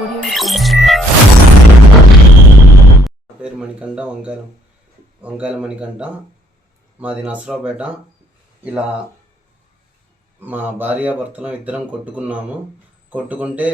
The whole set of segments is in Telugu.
నా పేరు మణికంఠ వంకాయలు వంకాయల మణికంఠ. మాది నసరావుపేట ఇలా మా భార్యాభర్తలం ఇద్దరం కొట్టుకున్నాము. కొట్టుకుంటే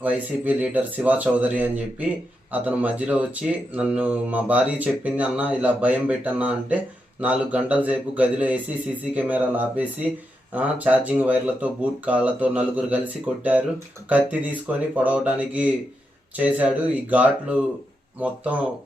వైసీపీ లీడర్ శివా చౌదరి అని చెప్పి అతను మధ్యలో వచ్చి నన్ను మా భార్య చెప్పింది అన్న ఇలా భయం పెట్టన్నా అంటే నాలుగు గంటల సేపు గదిలో వేసి సీసీ కెమెరాలు ఆపేసి ఛార్జింగ్ వైర్లతో బూట్ కాళ్ళతో నలుగురు కలిసి కొట్టారు. కత్తి తీసుకొని పొడవడానికి చేశాడు. ఈ ఘాట్లు మొత్తం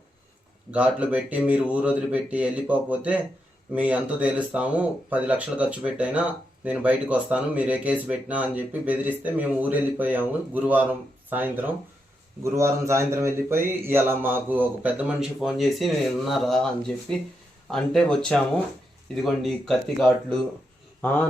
ఘాట్లు పెట్టి మీరు ఊరు వదిలిపెట్టి వెళ్ళిపోతే మీ అంత తేలుస్తాము. పది లక్షలు ఖర్చు పెట్టైనా నేను బయటకు వస్తాను. మీరు ఏ కేసు పెట్టినా అని చెప్పి బెదిరిస్తే మేము ఊరు వెళ్ళిపోయాము. గురువారం సాయంత్రం. గురువారం సాయంత్రం వెళ్ళిపోయి ఇలా మాకు ఒక పెద్ద మనిషి ఫోన్ చేసి నేను ఉన్నారా అని చెప్పి అంటే వచ్చాము. ఇదిగోండి కత్తి ఘాట్లు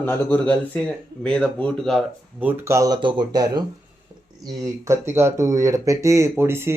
నలుగురు కలిసి మీద బూట్గా బూట్ కాళ్ళతో కొట్టారు. ఈ కత్తి ఘాటు ఈడ పెట్టి పొడిసి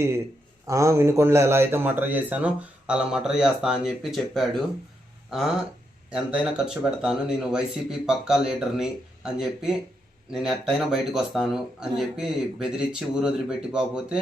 వినుకొండలో ఎలా అయితే మటర్ చేశానో అలా మటర్ చేస్తా అని చెప్పి చెప్పాడు. ఎంతైనా ఖర్చు పెడతాను నేను వైసీపీ పక్కా లీడర్ని అని చెప్పి నేను ఎట్టయినా బయటకు వస్తాను అని చెప్పి బెదిరించి ఊరు వదిలిపెట్టి పోకపోతే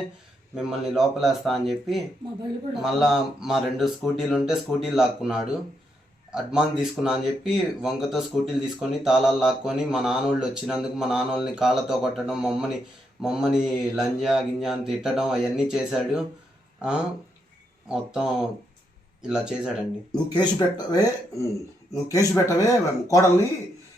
మిమ్మల్ని లోపలేస్తా అని చెప్పి మళ్ళా మా రెండు స్కూటీలు ఉంటే స్కూటీలు లాక్కున్నాడు. అడ్వాన్స్ తీసుకున్నా అని చెప్పి వంకతో స్కూటీలు తీసుకొని తాళాలు లాక్కొని మా నాన్నోళ్ళు వచ్చినందుకు మా నాన్నోళ్ళని కాళ్ళతో కొట్టడం మమ్మని మమ్మని లంజా గింజా అని తిట్టడం అవన్నీ చేశాడు. ఆ, మొత్తం ఇలా చేశాడండి. నువ్వు కేసు పెట్టవే నువ్వు కేసు పెట్టవే కోడల్ని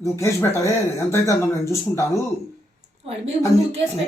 నువ్వు కేసు పెట్టవే ఎంతైతే అంత నేను చూసుకుంటాను.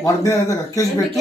వాడి మీద కేసు పెట్టు.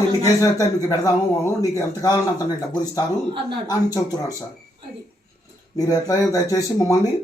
ఎన్ని కేసులు అయితే నీకు పెడదాము. నీకు ఎంత కావాలంటే అంత నేను డబ్బులు ఇస్తాను అన్నాడు. అని చెబుతున్నాడు సార్. మీరు ఎట్లయినా దయచేసి మమ్మల్ని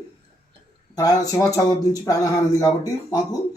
ప్రాణ శివ చౌదరి నుంచి ప్రాణహాని ఉంది కాబట్టి మాకు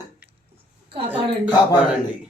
కాపాడండి. కాపాడండి.